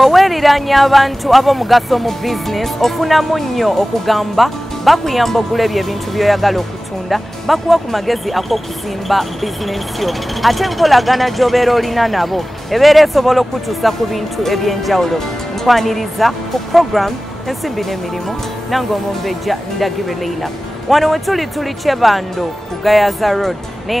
weweeriranya abantu ab'omugaso mu bizinesi ofunamu nnyo okugamba bakuyamba ogula ebyo ebintu by'oyagala okutunda bakuwa ku magezi ak'okuzimba bizinensi yo. Ate enkolagana gy'obeera olina nabo ebeera esobola okutuusa ku bintu eby'enjawulo. Nkwaniriza ku program ensimbi n'emirimu nange omumbejja ndagire leila. Wano we tuli tuli kyebando ku gayaza road naye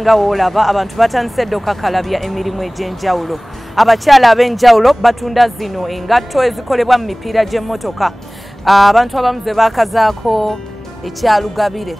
nga woolaba abantu batandise dde okakalabya emirimu egy'enjawulo abakyala ab'enjawulo batunda zino engatto ezikolebwa mu mipiira gy'emmotoka. Abantu abamu ze baakazaako ekyalugabire.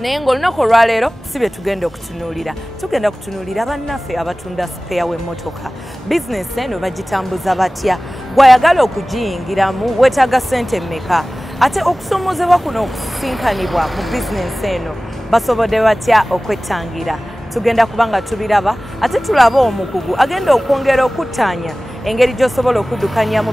Naye ng'olunaku olwaleero si bye tugenda okutunuulira. Tugenda kutunuulira bannaffe abatunda sipeya w'emmotoka. Bizinesi eno bagitambuza batya? Gwayagala okugiyingiramu weetaaga ssente mmeka? Ate okusomoozebwa kuno okusinkanibwa mu bizinesi eno? Basobodde batya okwettangira tugenda kuba nga tubiraba. Ate tulabe omukugu agenda okwongera okuttaanya engeri gy'osobola okuddukanyamu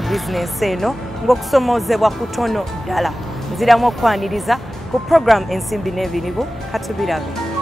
bizinesi eno ng'okusomoozebwa kutono ddala. Nziramu okwaniriza ku puroguramu ensimbi n'ebiribu katubirabe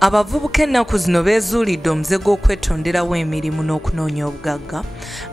abavubuka ennaku zino beezuulidde omuze gw'okwetonderawo emirimu n'okunoonya obugagga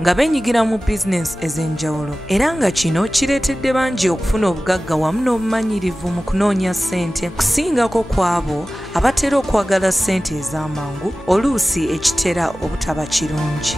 nga beenyigira mu bizinesi ez'enjawulo. Era nga kino kireetedde bangi okufuna obugagga wamu n'obumanyirivu mu kunoonya ssente. Kusingako ku abo abatera okwagala ssente ez'amangu oluusi ekitera obutaba kirungi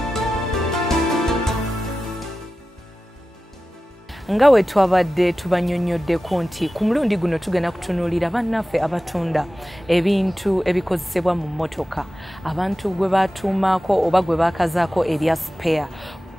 nga we twabadde tubanyonyoddeko nti ku mulundi guno tugenda kutunuulira bannaffe abatunda ebintu ebikozesebwa mu mmotoka. Abantu gwe batuumaako oba gwe baakazaako erya spare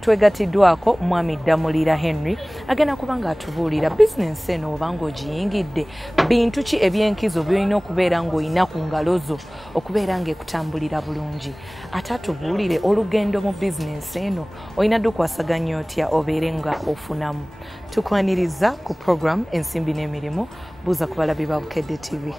twegatiddwako mwami ddamulira henry agenda kuba ng'atubuulira bizinensi eno oba ng'ogiyingidde. Bintu ki ebyenkizo byolina okubeera ng'olina ku ngalo zo? Okubeera ng'ekutambulira bulungi. Ate atubuulire olugendo mu bizinensi eno. Olina dde okwasaganya otya obeere nga ofunamu? Tukwaniriza ku program ensimbi n'emirimu buuza ku balabi ba bukedde tv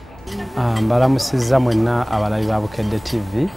mbalamusizza mwenna abalabi ba bukedde tv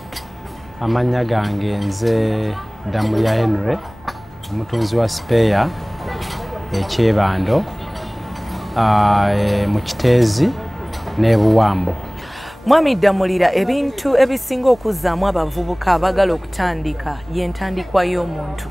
amannya gange nze ddamulya henry omutunzi wa sipeya ekyebando mu kiteezi n'ebuwambo mwami ddamulira ebintu ebisinga okuzzaamu abavubuka abagala okutandika y'entandikwa y'omuntu.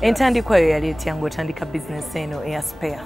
Entandikwa yo yali etya ngaotandika bizinesi eno eya sipeya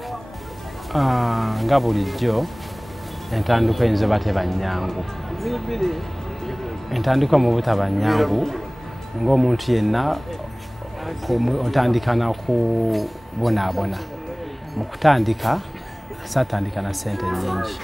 nga bulijjo entandikwa eyinza oba teba nnyangu. Entandikwa mu butaba nnyangu ng'omuntu yenna otandika nakubonaabona mu kutandika saatandika na sente nyingi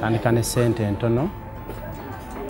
tandika ne sente entono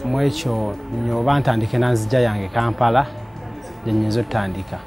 mu ekyo nyoba ntandike nanzija yange kampala gyenyinza otandika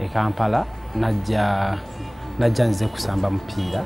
ekampala najja najja nze kusamba mupiira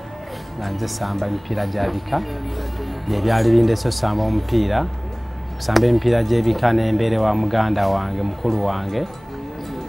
nga nze samba emipiira gya bika. Byebyali bindese osamba omupiira kusamba emipiira gy'ebika nembeere wa muganda wange mukulu wange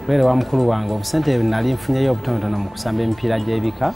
kubeere wa mukulu wange obusente nali nfunyeyo obutonotono mu kusamba emipiira gy'ebika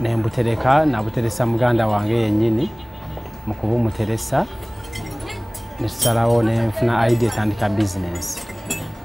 nembutereka nabuteresa muganda wange yennyini mu kubumuteresa netusalawo nenfuna idea etandika bizinesi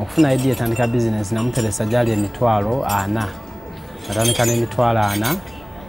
okufuna idea etandika bizinesi namuteresa gyali emitwalo ana. Natandika n'emitwalo ana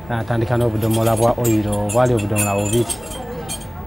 natandika n'obudomola bwa oyiro bwali obudomola bubiri.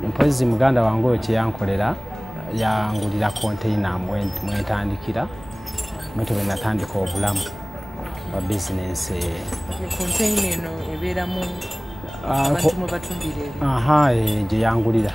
Mpozi muganda wange oyo kyeyankolera yangulira konteina mwentandikira mwetyo bwe natandika obulamu bwa bizinesi konteina eno ebeeramu aha gye yangulira.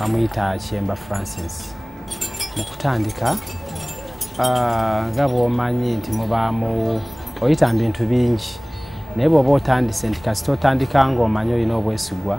Bamuyita kyemba francis. Mu kutandika nga bwomanyi nti mubaamu oyita mu bintu bingi. Naye bw'oba otandise nti kasita otandika ngaomanyi olina obwesigwa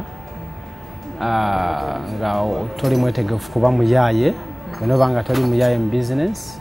nga toli mwetegefu kuba muyaaye wena oba nga toli muyaaye mu bizinesi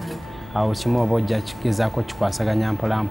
awo kimu oba ojja kigezaako kikwasaganya mpola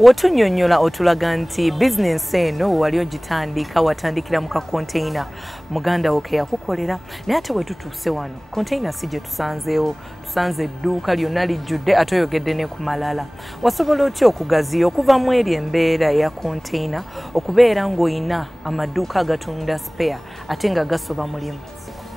wotunyonyola otulaga nti bizinensi eno wali ogitandika watandikira mu kakonteina. Muganda wo keyakukolera naye ate wetutuuse wano konteina si gye tusanzeewo. Tusanze edduuka lyonna lijjudde ate oyogedde ne ku malala. Wasobola otya okugaziya okuva mu eri embeera eya konteina okubeera ng'olina amaduuka agatunda sipeya ate nga gasoba mulimu?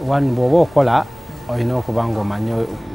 Wani bw'oba okola olina okuba ng'omanyi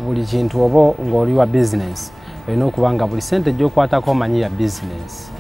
buli kintu oba ng'oli wa bizinensi olina okuba nga buli sente gyokwatako omanyi ya bizinensi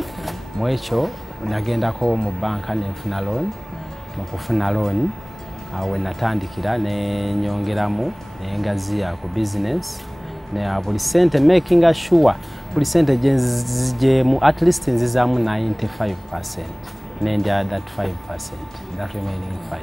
mu ekyo nagendako mu banka nenfuna looni mukufuna looni awo wenatandikira nenyongeramu nengaziya ku bizinensi ne buli sente making sure buli sente gyemu at least nzizaamu 95 percent nendya that 5 percent that remaining 5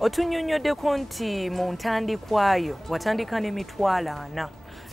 otunyonyoddeko nti mu ntandikwayo watandika n'emitwalo ana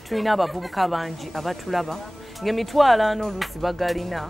tulina abavubuka bangi abatulaba ng'emitwalo ana oluusi bagalina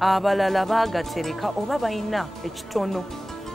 abalala baagatereka oba balina ekitono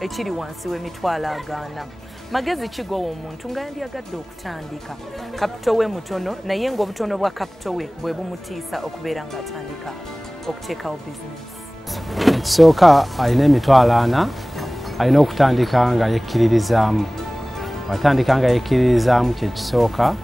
ekiri wansi w'emitwalo agaana. Magezi kigowa omuntu nga yandyagadde okutandika. Kapito we mutono naye ng'obutono bwa kapito we bwe bumutiisa okubeera ng'atandika okuteekawo bizinesi ekisooka alina emitwalo ana alina okutandika nga yekkiririzaamu. Watandika nga yekkiririzaamu kyekisooka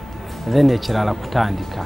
then ekirala kutandika.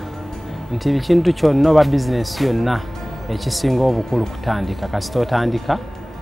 Nti ekintu kyonna oba bizinesi yonna ekisinga obukulu kutandika kasita otandika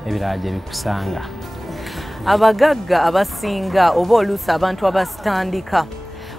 ebirala gye bikusanga. Abagagga abasinga oba oluusi abantu abasitandika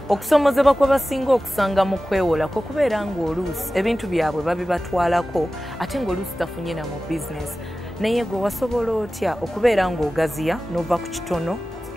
okusomozebwa kwe basinga okusanga mu kwewolako kubeera ng'oluusi ebintu byabwe babibatwalako ate ng'oluusi tafunye na mu bizinesi naye gwe wasobola otya okubeera ng'ogaziya n'ova ku kitono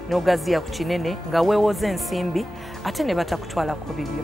n'ogaziya ku kinene nga weewoza ensimbi ate ne batakutwalako bibyo.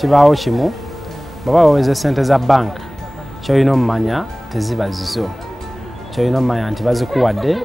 Kibaawo kimu baba baweza sente za banka. Kyolina omumanya teziba zizo. Kyolina omumanya nti bazikuwadde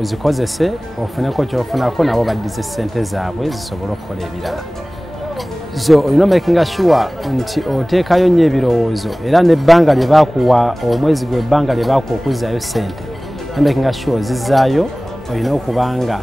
ozikozese ofuneko kyofunako nabo baddize sente zaabwe zisobole okukola ebirala. So olina omakinga sure nti oteekayo nnyo ebirowoozo era nebbanga lye bakuwa omwezi gwe ebbanga lye bakuwa okuzzayo sente omakinga sure ozizaayo olina okubanga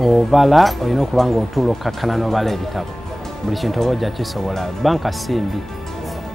obala olina okubanga otuula okkakkana n'obala ebitabo. Buli kintu oba ojja kisobola banka simbi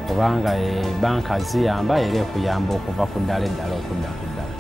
kubanga banka ziyamba era ekuyamba okuva ku ddala eddala okudda ku ddala.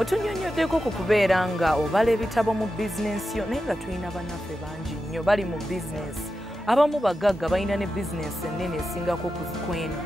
Otunyonyoddeko ku kubeera nga obala ebitabo mu bizinensi yo naye nga tulina bannaffe bangi nnyo bali mu bizinesi abamu bagagga balina ne bizinesi ennene esingako kweno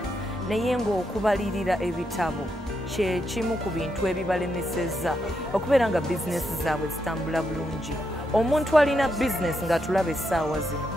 naye ng'okubalirira ebitabo kyekimu ku bintu ebibalemesezza okubeera nga bizinesi zaabwe zitambula bulungi. Omuntu alina bizinesi ng'atulaba essaawa zino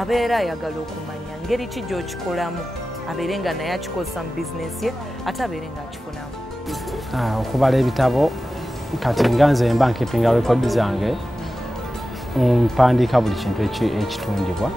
abeera ayagala okumanya ngeri ki gy'okikolamu. Abeere nga naye akikozesa mu bizinesi ye ate abeere ng'akifunamu okubala ebitabo kati nga nze mba nkipinga rekodi zange mpandiika buli kintu ekitundibwa.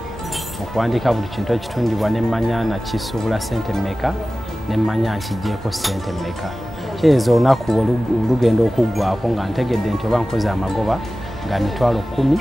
Okuwandiika buli kintu ekitundibwa nemmanya nakisuubula sente mmeka nemmanya nkijjeeko sente mmeka? Kyeeza olunaku olugenda okuggwako nga ntegedde nti oba nkoze amagoba ga mitwalo kumi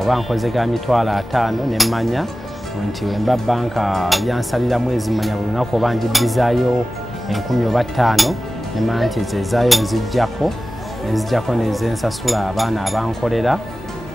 oba nkoze ga mitwalo ataano nemmanya nti wemba banka yansalira mwezi manya buli lunaku oba njiddizaayo enkumi oba ttaano nemanya nti ezezaayo nzijjako nenzijjako nezensasula abaana abankolera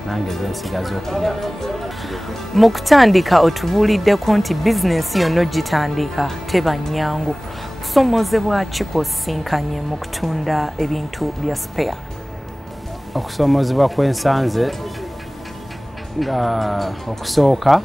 nange zensigaza okulyako mu kutandika otubuuliddeko nti bizinensi yonna ogitandika teba nnyangu. Kusomozebwa kikosinkanye mu kutunda ebintu bya spare. Okusomozebwa kwensanze nga okusooka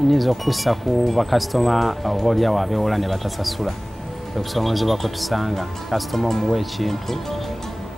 nyinza okussa ku bakasitoma oba oliawo abeewola ne batasasula. Okusomozebwa kwe tusanga kasitoma omuwa ekintu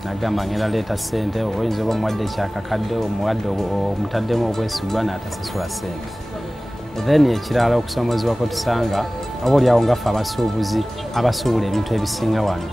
nagamba ngenda leeta sente oba oyinza oba omuwadde ekyakakadde omuwadde omutaddemu obwesigwa n'atasasula sente then ekirala okusomozebwa kwe tusanga oba oliawo ngaffe abasuubuzi abasuubula ebintu ebisinga wano.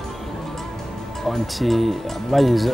Nti bayinza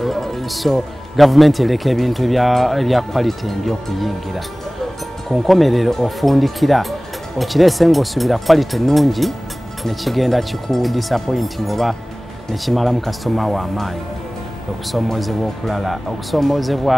so gavumenti ereka ebintu ebya quality embi okuyingira. Ku nkomerero ofundikira okireese ngaosuubira quality nungi nekigenda kiku disappointing oba nekimalamu kasitoma w'amaanyi okusomozebwa okulala okusomozebwa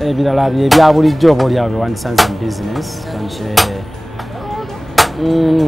ebirala byebya bulijjo oba oliawo bewandisanze mu bizinesi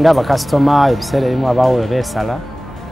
nga bakasitoma ebiseera ebimu abawo webeesala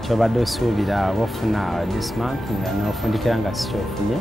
kyobadde osuubira oba ofuna this month nga nofundikira nga sikyofunye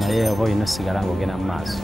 naye oba olina osigala ngaogenda mu maaso.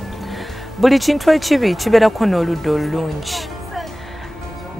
Buli kintu ekibi kibeerako n'oludda olulungi.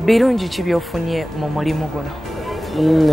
Birungi kibyofunye mu mulimu guno?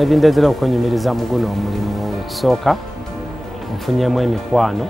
Ebindetera okwenyumiriza mu guno omulimu kisooka nfunyemu emikwano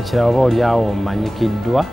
ekirala oba oliawo mmanyikiddwa.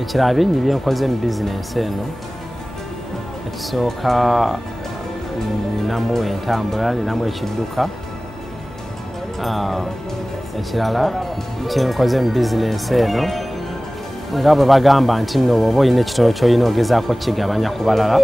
Ekirala bingi byenkoze mu bizinensi eno ekisooka ninamu entambula ninamu ekidduka. Ekirala kyenkoze mu bizinensi eno nga bwe bagamba nti nno oba olina ekitono kyolina ogezaako kigabanya ku balala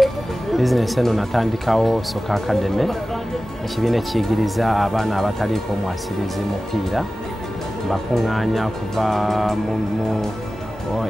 bizinensi eno natandikawo soka akademe ekibiina ekiyigiriza abaana abataliiko omwasirizi mupiira mbakuŋŋaanya kuva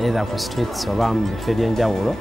either ku streets oba mu bifo ebyenjawulo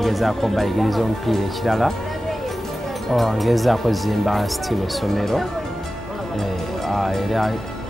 ngezaako bayigiriza omupiira ekirala ngezaako zimba stilo essomero era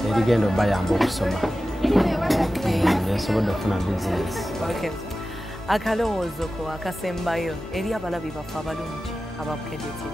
erigenda obayamba okusoma nsobodde okufuna bizinesi akalowoozo ko akasembayo eri abalabi baffe abalungi abakedeti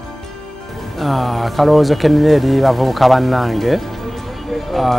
akalowoozo kenina eri bavubuka bannange.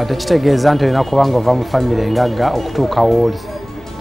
Tekitegeeza nti olina kuba nga ova mu famire engagga okutuuka wooli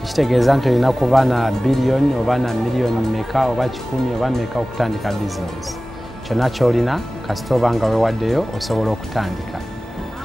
tekitegeeza nti olina kuba na biliyoni oba na miliyoni meka oba kikumi oba meka okutandika bizinesi kyonna kyolina kasita oba nga wewaddeyo osobola okutandika.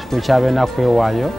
Kikulu kyabeena kwewaayo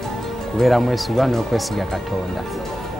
kubeera mwesigwa n'okwesiga katonda.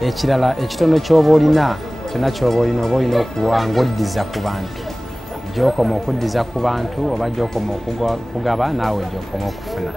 Ekirala ekitono kyoba olina kyonna kyoba olina oba olina okuba nga oddiza ku bantu. Gyokoma okuddiza ku bantu oba gyokoma okugaba naawe gyokoma okufuna.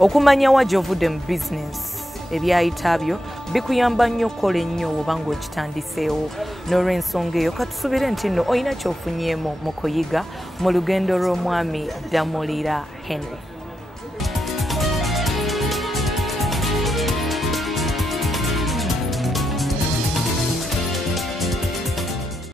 Okumanya wa gy'ovudde mu bizinesi ebyayita byo bikuyamba nnyo okukola ennyo oba ng'okitandiseewo n'olw'ensonga eyo katusubire nti nno olina kyofunyeemu mu kuyiga mu lugendo lw'omwami damulira henry